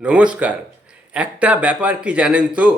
নমস্কার। একটা ব্যাপার কি জানেন তো?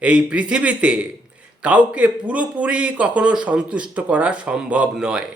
এই পৃথিবীতে কাউকে পুরোপুরি কখনো সন্তুষ্ট করা সম্ভব নয়।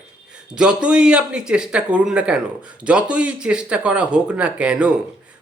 যতই আপনি চেষ্টা করুন না কেন, যতই চেষ্টা করা হোক না কেন,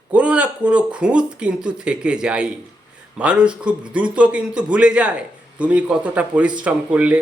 কোনো না কোনো খুঁত কিন্তু থেকে যাই মানুষ খুব দ্রুত কিন্তু ভুলে যায় তুমি কতটা পরিশ্রম করলে।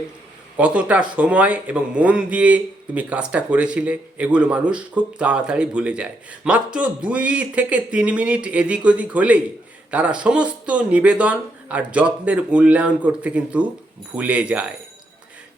কতটা সময় এবং মন দিয়ে তুমি কাজটা করেছিলে, এগুলো মানুষ খুব তাড়াতাড়ি ভুলে যায়। মাত্র দুই থেকে তিন মিনিট এদিক ওদিক হলেই তারা সমস্ত নিবেদন আর যত্নের মূল্যায়ন করতে কিন্তু ভুলে যায়।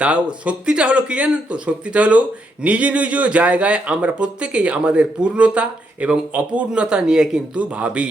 তাও সত্যিটা হলো কি জানেন তো? সত্যিটা হলো নিজ নিজ জায়গায় আমরা প্রত্যেকেই আমাদের পূর্ণতা এবং অপূর্ণতা নিয়ে কিন্তু ভাবি।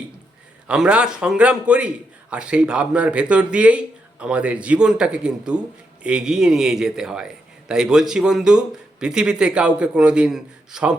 আমরা সংগ্রাম করি আর সেই ভাবনার ভেতর দিয়েই আমাদের জীবনটাকে কিন্তু এগিয়ে নিয়ে যেতে হয়। তাই বলছি বন্ধু, পৃথিবীতে কাউকে কোনো দিন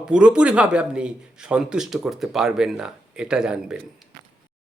পুরোপুরিভাবে আপনি সন্তুষ্ট করতে পারবেন না, এটা জানবেন।